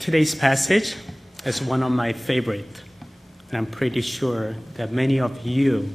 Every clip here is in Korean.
Today's passage is one of my favorite, and I'm pretty sure that many of you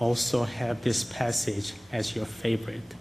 also have this passage as your favorite.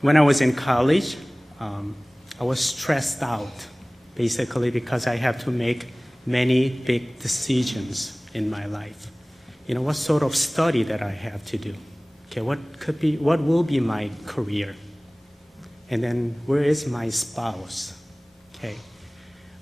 When I was in college, um, I was stressed out, basically because I have to make many big decisions in my life. You know, what sort of study that I have to do? Okay, what could be, what will be my career? And then where is my spouse? Okay.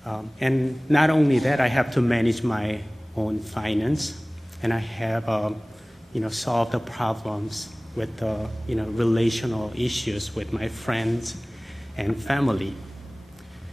Um, and not only that, I have to manage my own finance, and I have, um, you know, solve the problems with the, you know, relational issues with my friends and family.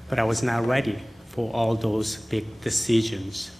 But I was not ready for all those big decisions.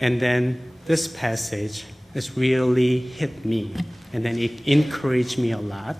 And then this passage has really hit me, and then it encouraged me a lot.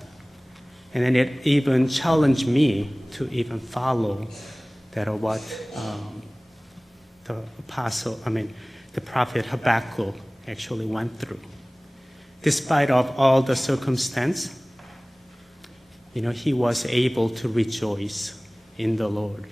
And then it even challenged me to even follow that are what um, the apostle, I mean, the prophet Habakkuk actually went through. Despite of all the circumstance, you know, he was able to rejoice in the Lord.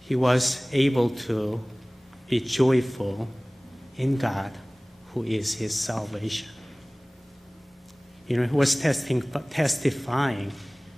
He was able to be joyful in God, who is his salvation. You know, he was testing, testifying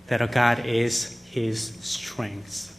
that God is his strength.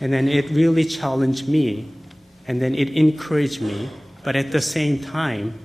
And then it really challenged me, and then it encouraged me, but at the same time,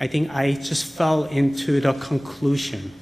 I think I just fell into the conclusion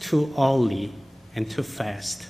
too early and too fast.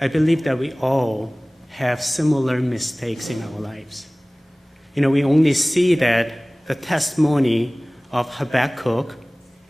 I believe that we all have similar mistakes in our lives. You know, we only see that the testimony of Habakkuk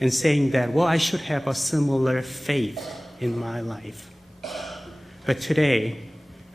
and saying that, well, I should have a similar faith in my life. But today,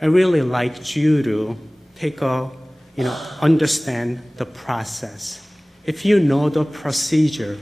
I really like you to take a, you know, understand the process. If you know the procedure,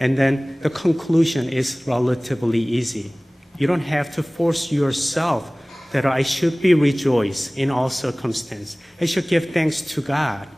and then the conclusion is relatively easy. You don't have to force yourself that I should be rejoiced in all circumstances. I should give thanks to God.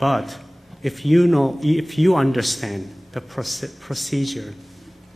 But if you know, if you understand the procedure,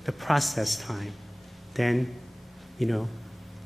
the process time, then, you know,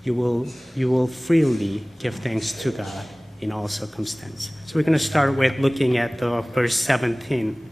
you will, you will freely give thanks to God in all circumstances. So we're going to start with looking at the verse 17.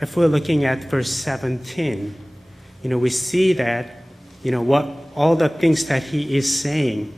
If we're looking at verse 17, you know, we see that, you know, what all the things that he is saying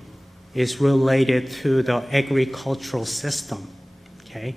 is related to the agricultural system. Okay?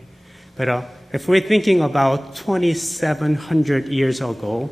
But uh, if we're thinking about 2,700 years ago,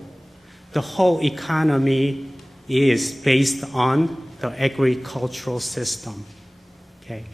the whole economy is based on the agricultural system. Okay?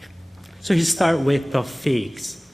So he start with the figs.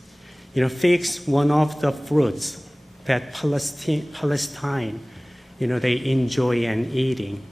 You know, figs, one of the fruits that Palestine, Palestine you know, they enjoy and eating.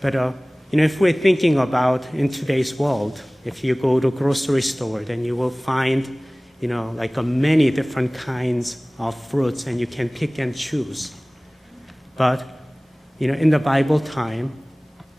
But, uh, you know, if we're thinking about in today's world, if you go to grocery store, then you will find, you know, like uh, many different kinds of fruits and you can pick and choose. But, you know, in the Bible time,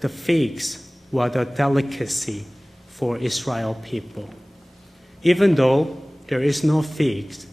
the figs were the delicacy for Israel people. Even though there is no figs,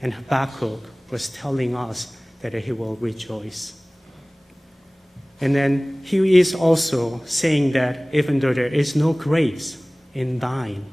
and Habakkuk was telling us that he will rejoice. And then he is also saying that even though there is no grapes in thine,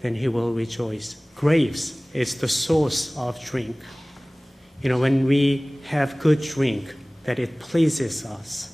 then he will rejoice. Grapes is the source of drink. You know, when we have good drink, that it pleases us.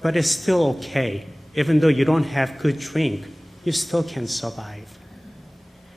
But it's still okay. Even though you don't have good drink, you still can survive.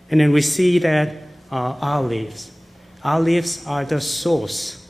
And then we see that uh, olives. Olives are the source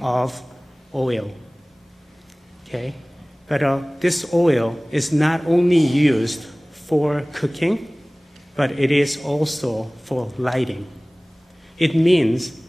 of oil. Okay? But uh, this oil is not only used for cooking, but it is also for lighting. It means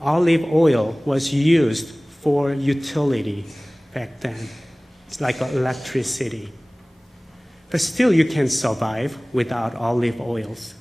olive oil was used for utility back then. It's like electricity. But still, you can survive without olive oils.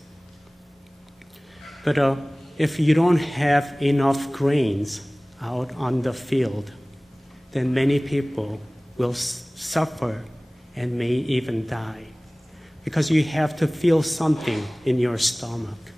But uh, if you don't have enough grains out on the field, then many people will suffer and may even die because you have to feel something in your stomach.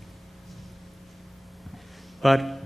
But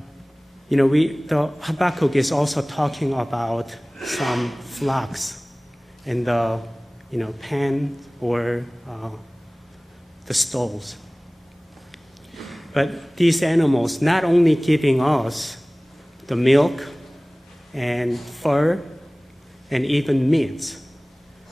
you know, we, the Habakkuk is also talking about some flocks in the you know, pen or uh, the stalls. But these animals not only giving us the milk and fur and even meat,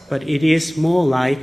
but it is more like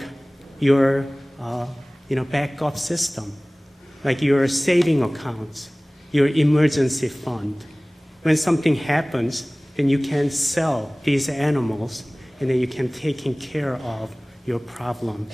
your uh, you know, backup system, like your saving accounts, your emergency fund. When something happens, then you can sell these animals and then you can take care of your problem.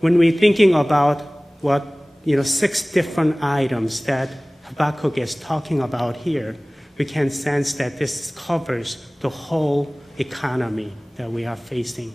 When we're thinking about what you know six different items that Habakkuk is talking about here, we can sense that this covers the whole economy that we are facing.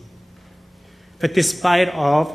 But despite of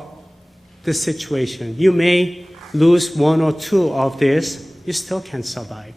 the situation, you may lose one or two of this, you still can survive.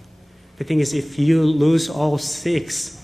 The thing is, if you lose all six,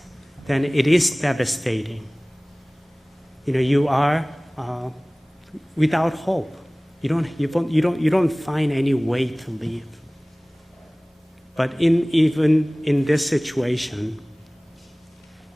then it is devastating. You know, you are uh, without hope. You don't, you, don't, you, don't, you don't find any way to live. But in, even in this situation,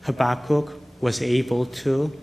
Habakkuk was able to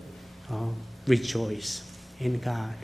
uh, rejoice in God.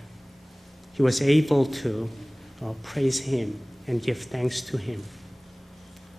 He was able to uh, praise Him and give thanks to Him.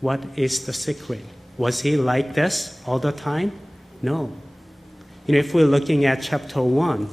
What is the secret? Was he like this all the time? No. You know, if we're looking at chapter 1,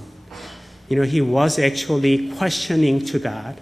you know, he was actually questioning to God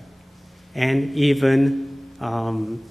and even, um,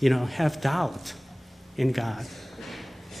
you know, have doubt in God.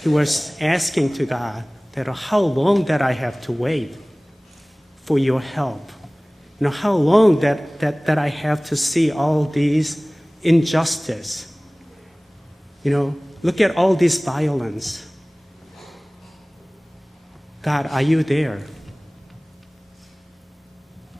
He was asking to God that how long that I have to wait for your help. You know, how long that, that, that I have to see all these injustice. You know, look at all this violence. God, are you there?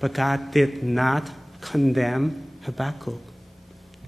But God did not condemn Habakkuk.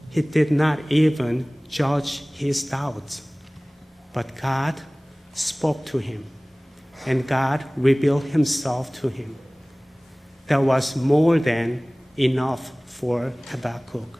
He did not even judge his doubts. But God spoke to him, and God revealed himself to him. That was more than enough for Habakkuk.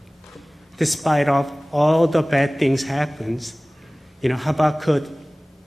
Despite of all the bad things happens, you know, Habakkuk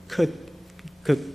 could, could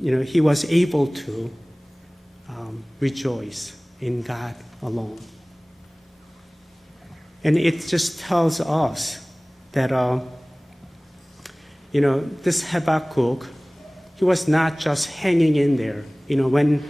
you know, he was able to um, rejoice in God alone. And it just tells us that, uh, you know, this Habakkuk, he was not just hanging in there. You know, when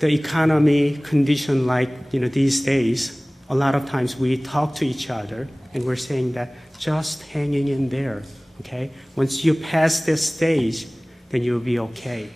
the economy condition like, you know, these days, a lot of times we talk to each other and we're saying that just hanging in there, okay? Once you pass this stage, then you'll be okay.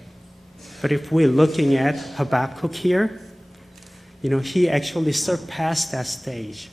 But if we're looking at Habakkuk here, you know, he actually surpassed that stage.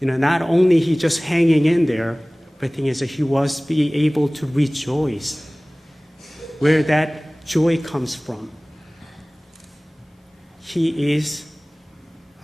You know, not only he just hanging in there, but the thing is that he was be able to rejoice. Where that joy comes from. He is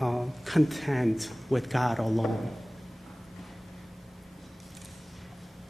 uh, content with God alone.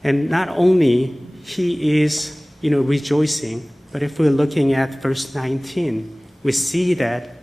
And not only he is, you know, rejoicing, but if we're looking at verse 19, we see that,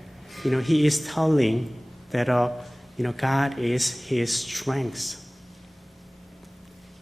you know, he is telling that, uh, you know, God is his strength.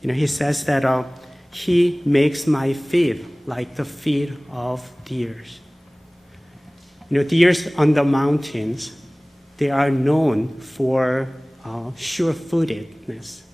You know, he says that uh, he makes my feet like the feet of deers. You know, deers on the mountains, they are known for uh, sure-footedness.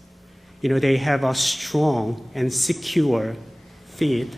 You know, they have a strong and secure feet,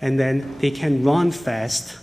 and then they can run fast,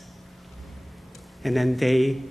and then they,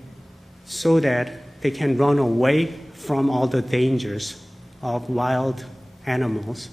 so that they can run away from all the dangers of wild animals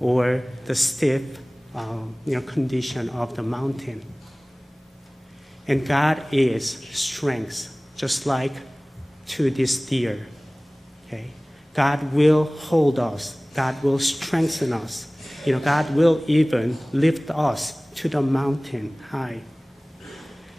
or the stiff, uh, you know, condition of the mountain. And God is strength, just like to this deer. Okay? God will hold us. God will strengthen us. You know, God will even lift us to the mountain high.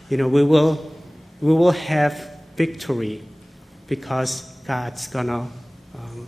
You know, we will, we will have victory because God's gonna, um,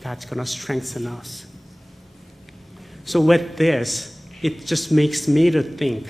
God's gonna strengthen us. So with this, it just makes me to think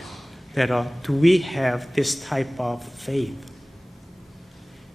that uh, do we have this type of faith?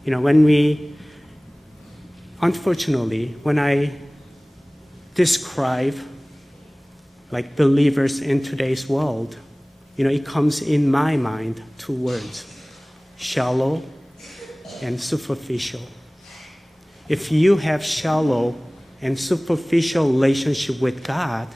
You know, when we, unfortunately, when I describe like believers in today's world, you know, it comes in my mind two words shallow and superficial. If you have shallow and superficial relationship with God,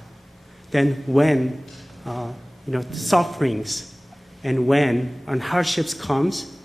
then when uh, you know sufferings and when and hardships comes,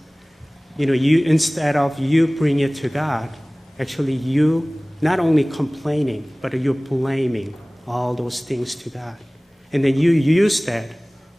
you know you instead of you bring it to God, actually you not only complaining but you're blaming all those things to God, and then you use that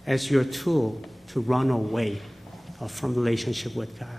as your tool to run away uh, from relationship with God.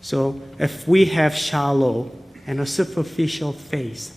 So if we have shallow and a superficial faith,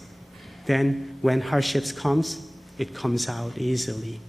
then when hardships comes, it comes out easily.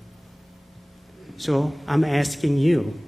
So I'm asking you,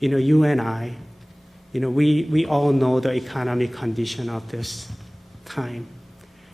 you know, you and I, you know, we, we all know the economic condition of this time.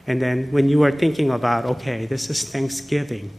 And then when you are thinking about, okay, this is Thanksgiving,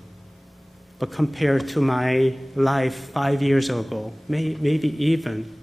but compared to my life five years ago, may, maybe even,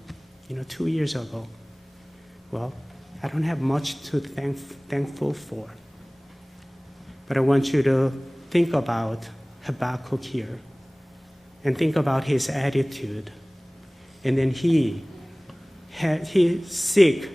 you know, two years ago, well, I don't have much to thank, thankful for. But I want you to think about Habakkuk here and think about his attitude. And then he had, he seek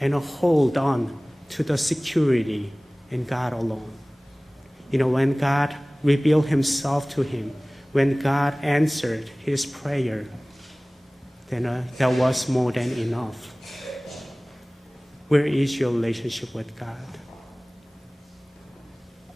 and hold on to the security in God alone. You know, when God revealed himself to him, when God answered his prayer, then uh, that was more than enough. Where is your relationship with God?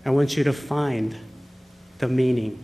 I want you to find the meaning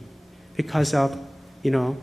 because of, you know,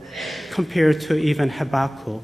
compared to even Habakkuk,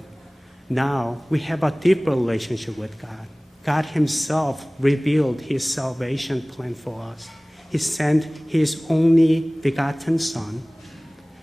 now we have a deeper relationship with God. God Himself revealed His salvation plan for us. He sent His only begotten Son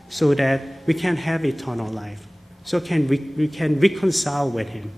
so that we can have eternal life. So can we, we can reconcile with Him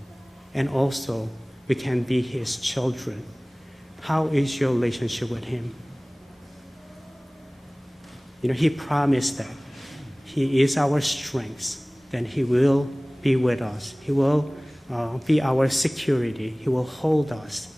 and also we can be His children. How is your relationship with Him? You know, He promised that He is our strength, then He will be with us. He will uh, be our security. He will hold us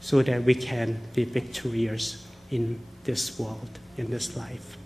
so that we can be victorious in this world, in this life.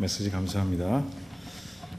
메시지 감사합니다.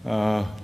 아,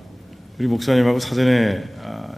우리 목사님하고 사전에 아,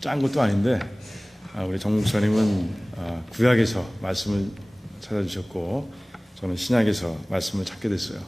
짠 것도 아닌데 아, 우리 정 목사님은 아, 구약에서 말씀을 찾아주셨고 저는 신약에서 말씀을 찾게 됐어요.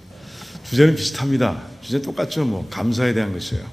주제는 비슷합니다. 주제 똑같죠. 뭐 감사에 대한 것이에요.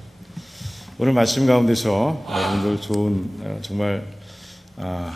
오늘 말씀 가운데서 여러분들 좋은 어, 정말 아,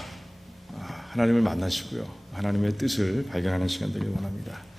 아, 하나님을 만나시고요. 하나님의 뜻을 발견하는 시간 되길 원합니다.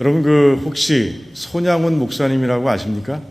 여러분 그 혹시 손양훈 목사님이라고 아십니까?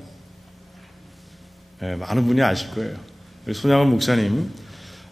예, 많은 분이 아실 거예요. 손양훈 목사님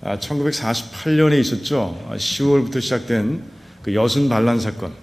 아, 1948년에 있었죠. 아, 10월부터 시작된 그 여순 반란 사건.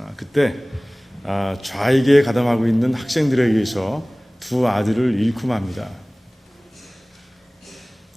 아, 그때 아, 좌익에 가담하고 있는 학생들에 의해서 두 아들을 잃고 맙니다.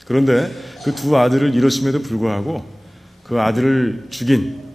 그런데 그 두 아들을 잃었음에도 불구하고 그 아들을 죽인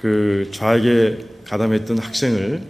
그 좌익에 가담했던 학생을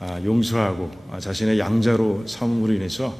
아, 용서하고 아, 자신의 양자로 삼음으로 인해서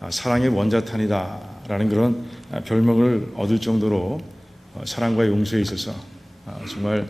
아, 사랑의 원자탄이다라는 그런 아, 별명을 얻을 정도로 어, 사랑과 용서에 있어서 아, 정말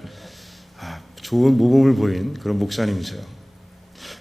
아, 좋은 모범을 보인 그런 목사님이세요.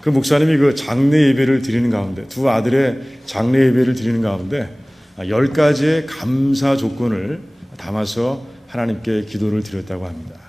그 목사님이 그 장례 예배를 드리는 가운데 두 아들의 장례 예배를 드리는 가운데 아, 열 가지의 감사 조건을 담아서 하나님께 기도를 드렸다고 합니다.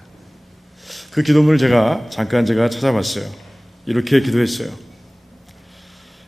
그 기도문을 제가 잠깐 제가 찾아봤어요. 이렇게 기도했어요.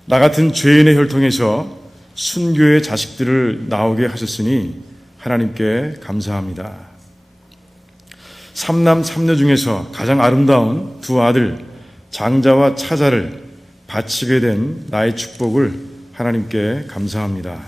나 같은 죄인의 혈통에서 순교의 자식들을 나오게 하셨으니 하나님께 감사합니다. 삼남 삼녀 중에서 가장 아름다운 두 아들 장자와 차자를 바치게 된 나의 축복을 하나님께 감사합니다.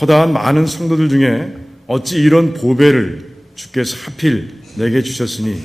허다한 많은 성도들 중에 어찌 이런 보배를 주께서 하필 내게 주셨으니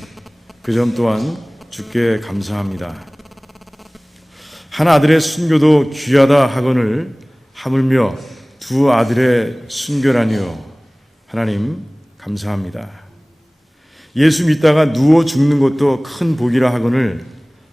그 점 또한 주께 감사합니다. 한 아들의 순교도 귀하다 하거늘 하물며 두 아들의 순결하니요. 하나님, 감사합니다. 예수 믿다가 누워 죽는 것도 큰 복이라 하거늘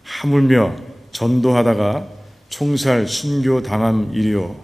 하물며 전도하다가 총살 순교 당함 일이요.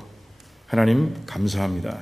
하나님, 감사합니다.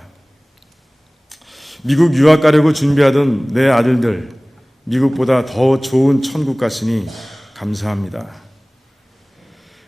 미국 유학 가려고 준비하던 내 아들들, 미국보다 더 좋은 천국 갔으니 감사합니다.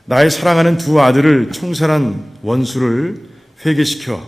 나의 사랑하는 두 아들을 총살한 원수를 회개시켜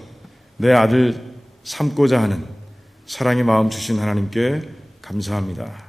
내 아들 삼고자 하는 사랑의 마음 주신 하나님께 감사합니다.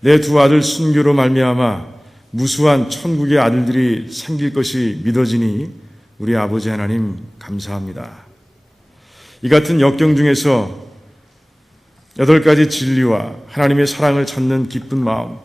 내 두 아들 순교로 말미암아 무수한 천국의 아들들이 생길 것이 믿어지니 우리 아버지 하나님 감사합니다. 이 같은 역경 중에서 여덟 가지 진리와 하나님의 사랑을 찾는 기쁜 마음,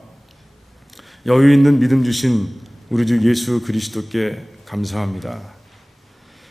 여유 있는 믿음 주신 우리 주 예수 그리스도께 감사합니다.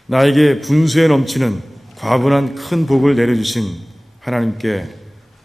나에게 분수에 넘치는 과분한 큰 복을 내려주신 하나님께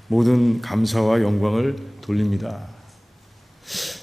모든 감사와 영광을 돌립니다.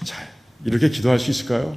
자, 이렇게 기도할 수 있을까요?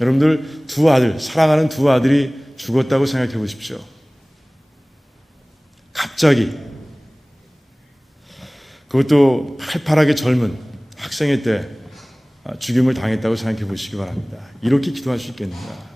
여러분들 두 아들, 사랑하는 두 아들이 죽었다고 생각해 보십시오. 갑자기 그것도 팔팔하게 젊은 학생회 때 죽임을 당했다고 생각해 보시기 바랍니다. 이렇게 기도할 수 있겠는가?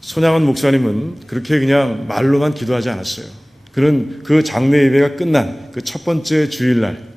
손양원 목사님은 그렇게 그냥 말로만 기도하지 않았어요. 그는 그 장례 예배가 끝난 그 첫 번째 주일날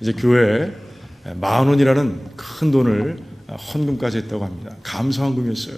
이제 교회에 만 원이라는 큰 돈을 헌금까지 했다고 합니다. 감사헌금이었어요.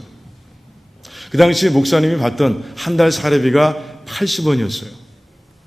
그 당시 목사님이 받던 한 달 사례비가 80원이었어요.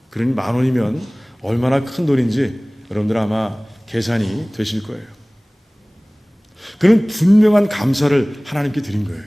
그러니 만 원이면 얼마나 큰 돈인지 여러분들 아마 계산이 되실 거예요. 그는 분명한 감사를 하나님께 드린 거예요.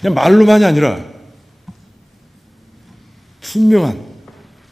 그냥 말로만이 아니라 분명한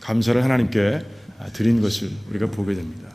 감사를 하나님께 드린 것을 우리가 보게 됩니다.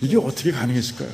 이게 어떻게 가능했을까요?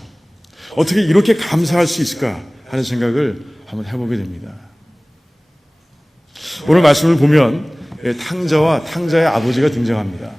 어떻게 이렇게 감사할 수 있을까 하는 생각을 한번 해보게 됩니다. 오늘 말씀을 보면 탕자와 탕자의 아버지가 등장합니다.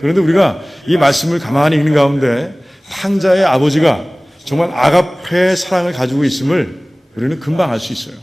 그런데 우리가 이 말씀을 가만히 읽는 가운데 탕자의 아버지가 정말 아가페의 사랑을 가지고 있음을 우리는 금방 알 수 있어요.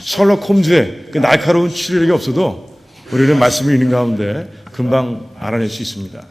셜록 홈즈의 그 날카로운 추리력이 없어도 우리는 말씀을 읽는 가운데 금방 알아낼 수 있습니다.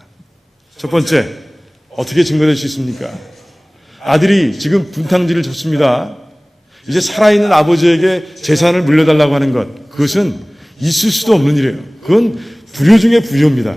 첫 번째, 어떻게 증거될 수 있습니까? 아들이 지금 분탕질을 쳤습니다. 이제 살아있는 아버지에게 재산을 물려달라고 하는 것, 그것은 있을 수도 없는 일이에요. 그건 불효 중의 불효입니다.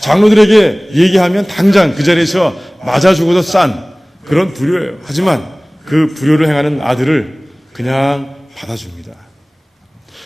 장로들에게 얘기하면 당장 그 자리에서 맞아 죽어서 싼 그런 불효예요. 하지만 그 불효를 행하는 아들을 그냥 받아줍니다.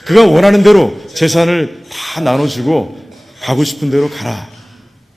그가 원하는 대로 재산을 다 나눠주고 가고 싶은 대로 가라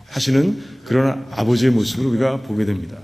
하시는 그런 아버지의 모습을 우리가 보게 됩니다.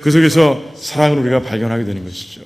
그 속에서 사랑을 우리가 발견하게 되는 것이죠.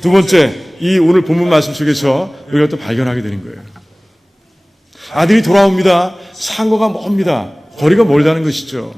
두 번째, 이 오늘 본문 말씀 속에서 우리가 또 발견하게 되는 거예요. 아들이 돌아옵니다. 상거가 멉니다. 거리가 멀다는 것이죠.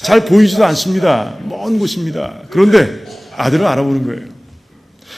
잘 보이지도 않습니다. 먼 곳입니다. 그런데 아들을 알아보는 거예요.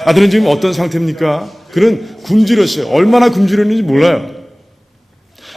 아들은 지금 어떤 상태입니까? 그는 굶주렸어요. 얼마나 굶주렸는지 몰라요.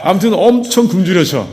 아무튼 엄청 굶주려서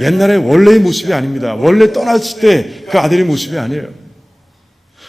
옛날에 원래의 모습이 아닙니다. 원래 떠났을 때 그 아들의 모습이 아니에요.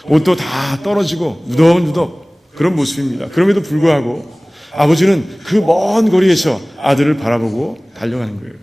옷도 다 떨어지고 무덕무덕 그런 모습입니다. 그럼에도 불구하고 아버지는 그 먼 거리에서 아들을 바라보고 달려가는 거예요.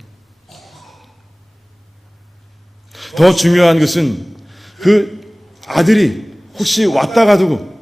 더 중요한 것은 그 아들이 혹시 왔다 가도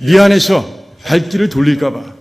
미안해서 발길을 돌릴까봐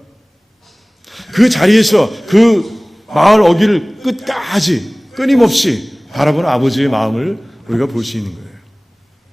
그 자리에서 그 마을 어기를 끝까지 끊임없이 바라보는 아버지의 마음을 우리가 볼 수 있는 거예요.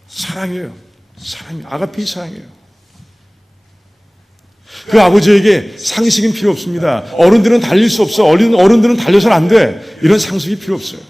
사랑이에요. 사랑이 아가페이 사랑이에요. 그 아버지에게 상식은 필요 없습니다. 어른들은 달릴 수 없어. 어린 어른들은 달려서는 안 돼. 이런 상식이 필요 없어요.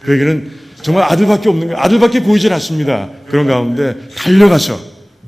그에게는 정말 아들밖에 없는 거예요. 아들밖에 보이질 않습니다. 그런 가운데 달려가서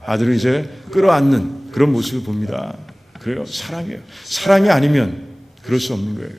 아들을 이제 끌어안는 그런 모습을 봅니다. 그래요. 사랑이에요. 사랑이 아니면 그럴 수 없는 거예요.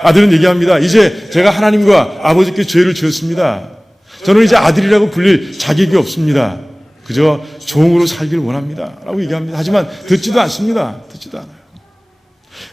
아들은 얘기합니다. 이제 제가 하나님과 아버지께 죄를 지었습니다. 저는 이제 아들이라고 불릴 자격이 없습니다. 그저 종으로 살기를 원합니다. 라고 얘기합니다. 하지만 듣지도 않습니다. 듣지도 않아요.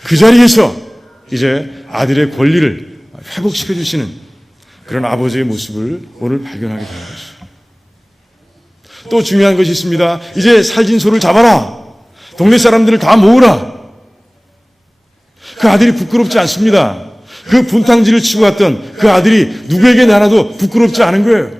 그 자리에서 이제 아들의 권리를 회복시켜 주시는 그런 아버지의 모습을 오늘 발견하게 되는 것이죠. 또 중요한 것이 있습니다. 이제 살진 소를 잡아라. 동네 사람들을 다 모으라. 그 아들이 부끄럽지 않습니다. 그 분탕질을 치고 갔던 그 아들이 누구에게 나라도 부끄럽지 않은 거예요.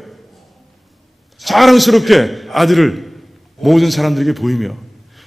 자랑스럽게 아들을 모든 사람들에게 보이며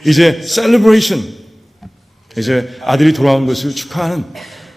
이제 셀러브레이션 이제 아들이 돌아온 것을 축하하는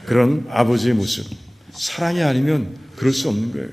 그런 아버지의 모습 사랑이 아니면 그럴 수 없는 거예요.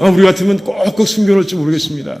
아, 우리 같으면 꼭꼭 숨겨놓을지 모르겠습니다.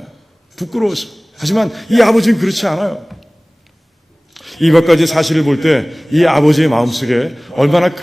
부끄러워서. 하지만 이 아버지는 그렇지 않아요. 이몇 가지 사실을 볼 때 이 아버지의 마음속에 얼마나 큰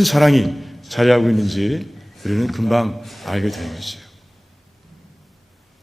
사랑이 자리하고 있는지 우리는 금방 알게 되는 것이에요.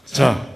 자,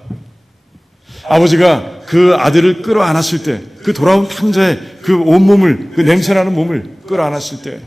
아버지가 그 아들을 끌어안았을 때, 그 돌아온 탕자의 그 온몸을, 그 냄새나는 몸을 끌어안았을 때,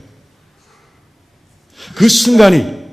그 순간이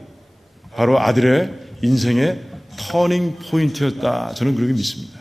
바로 아들의 인생의 터닝 포인트였다. 저는 그렇게 믿습니다.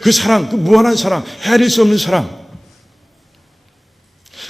그 사랑, 그 무한한 사랑, 헤아릴 수 없는 사랑.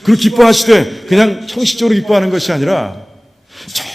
그리고 기뻐하시되 그냥 형식적으로 기뻐하는 것이 아니라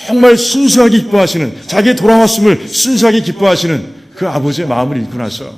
정말 순수하게 기뻐하시는 자기의 돌아왔음을 순수하게 기뻐하시는 그 아버지의 마음을 읽고 나서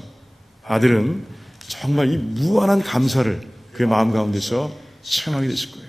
아들은 정말 이 무한한 감사를 그의 마음 가운데서 체험하게 됐을 거예요.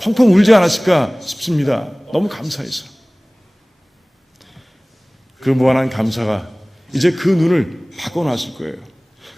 펑펑 울지 않았을까 싶습니다. 너무 감사해서. 그 무한한 감사가 이제 그 눈을 바꿔놨을 거예요.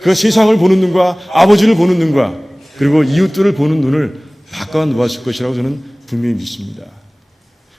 그 세상을 보는 눈과 아버지를 보는 눈과 그리고 이웃들을 보는 눈을 바꿔 놓았을 것이라고 저는 분명히 믿습니다.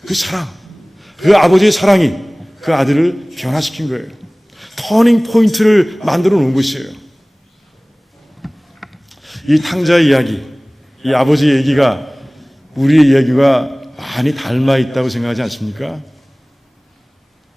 그 사랑, 그 아버지의 사랑이 그 아들을 변화시킨 거예요. 터닝 포인트를 만들어 놓은 것이에요. 이 탕자의 이야기, 이 아버지의 얘기가 우리의 이야기와 많이 닮아 있다고 생각하지 않습니까?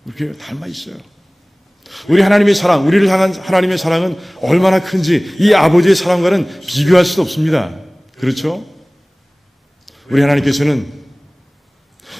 이렇게 닮아 있어요. 우리 하나님의 사랑, 우리를 향한 하나님의 사랑은 얼마나 큰지 이 아버지의 사랑과는 비교할 수도 없습니다. 그렇죠? 우리 하나님께서는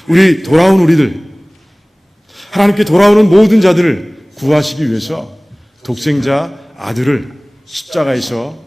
우리 돌아온 우리들, 하나님께 돌아오는 모든 자들을 구하시기 위해서 독생자 아들을 십자가에서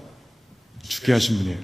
죽게 하신 분이에요.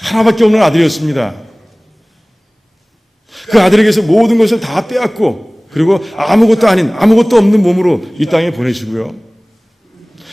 하나밖에 없는 아들이었습니다. 그 아들에게서 모든 것을 다 빼앗고 그리고 아무것도 아닌 아무것도 없는 몸으로 이 땅에 보내시고요.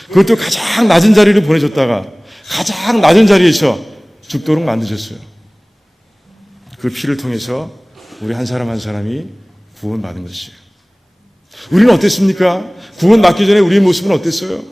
그것도 가장 낮은 자리를 보내줬다가 가장 낮은 자리에서 죽도록 만드셨어요. 그 피를 통해서 우리 한 사람 한 사람이 구원받은 것이에요. 우리는 어땠습니까? 구원 받기 전에 우리의 모습은 어땠어요?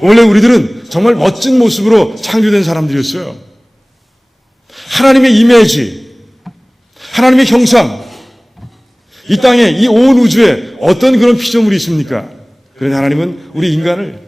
원래 우리들은 정말 멋진 모습으로 창조된 사람들이었어요. 하나님의 이미지, 하나님의 형상, 이 땅에 이 온 우주에 어떤 그런 피조물이 있습니까? 그런데 하나님은 우리 인간을,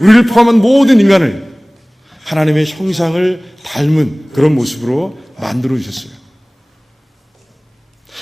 우리를 포함한 모든 인간을 하나님의 형상을 닮은 그런 모습으로 만들어 주셨어요.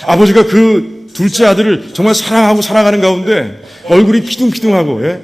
아버지가 그 둘째 아들을 정말 사랑하고 사랑하는 가운데 얼굴이 피둥피둥하고 예?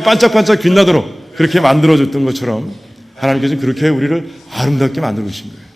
반짝반짝 빛나도록 그렇게 만들어줬던 것처럼 하나님께서 그렇게 우리를 아름답게 만들어 주신 거예요.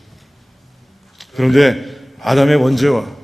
그런데 아담의 원죄와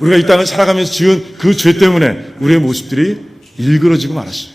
우리가 이 땅을 살아가면서 지은 그 죄 때문에 우리의 모습들이 일그러지고 말았어요.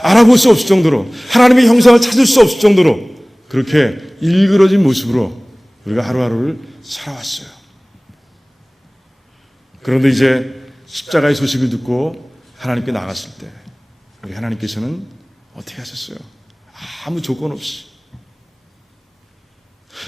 알아볼 수 없을 정도로 하나님의 형상을 찾을 수 없을 정도로 그렇게 일그러진 모습으로 우리가 하루하루를 살아왔어요. 그런데 이제 십자가의 소식을 듣고 하나님께 나갔을 때 우리 하나님께서는 어떻게 하셨어요? 아무 조건 없이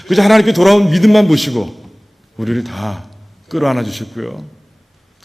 그저 하나님께 돌아온 믿음만 보시고 우리를 다 끌어안아 주셨고요.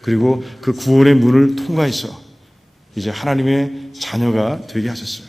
그리고 그 구원의 문을 통과해서 이제 하나님의 자녀가 되게 하셨어요.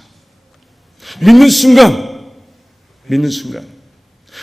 믿는 순간, 믿는 순간,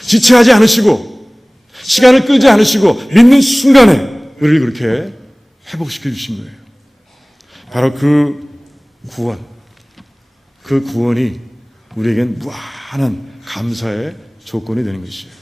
지체하지 않으시고, 시간을 끌지 않으시고, 믿는 순간에 우리를 그렇게 회복시켜 주신 거예요. 바로 그 구원, 그 구원이 우리에겐 무한한 감사의 조건이 되는 것이에요.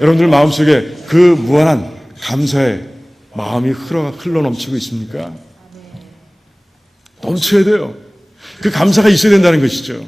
여러분들 마음속에 그 무한한 감사의 마음이 흘러, 흘러 넘치고 있습니까? 넘쳐야 돼요. 그 감사가 있어야 된다는 것이죠.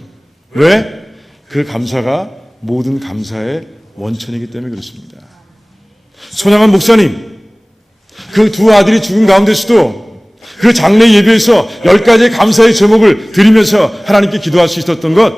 왜? 그 감사가 모든 감사의 원천이기 때문에 그렇습니다. 손양한 목사님, 그 두 아들이 죽은 가운데서도 그 장례 예배에서 열 가지의 감사의 제목을 드리면서 하나님께 기도할 수 있었던 것,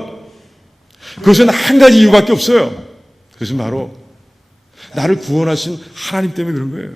그것은 한 가지 이유밖에 없어요. 그것은 바로 나를 구원하신 하나님 때문에 그런 거예요.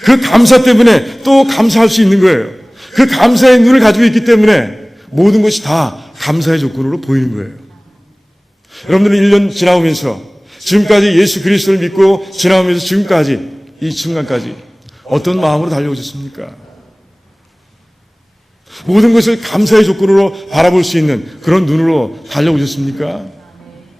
그 감사 때문에 또 감사할 수 있는 거예요. 그 감사의 눈을 가지고 있기 때문에 모든 것이 다 감사의 조건으로 보이는 거예요. 여러분들은 1년 지나오면서 지금까지 예수 그리스도를 믿고 지나오면서 지금까지 이 순간까지 어떤 마음으로 달려오셨습니까? 모든 것을 감사의 조건으로 바라볼 수 있는 그런 눈으로 달려오셨습니까?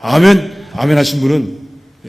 아멘, 아멘 하신 분은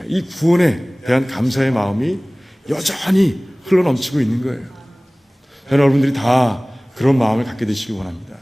이 구원에 대한 감사의 마음이 여전히 흘러넘치고 있는 거예요. 여러분들이 다 그런 마음을 갖게 되시기 원합니다.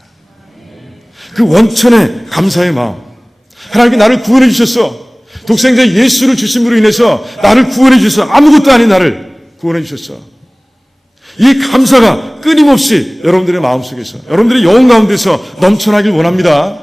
그 원천의 감사의 마음. 하나님께 나를 구원해 주셨어. 독생자 예수를 주심으로 인해서 나를 구원해 주셔서 아무것도 아닌 나를 구원해 주셨어. 이 감사가 끊임없이 여러분들의 마음속에서 여러분들의 영혼 가운데서 넘쳐나길 원합니다.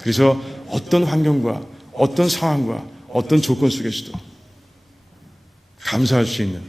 그래서 어떤 환경과 어떤 상황과 어떤 조건 속에서도 감사할 수 있는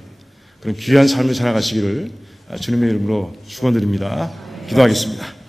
그런 귀한 삶을 살아가시기를 주님의 이름으로 축원드립니다. 기도하겠습니다.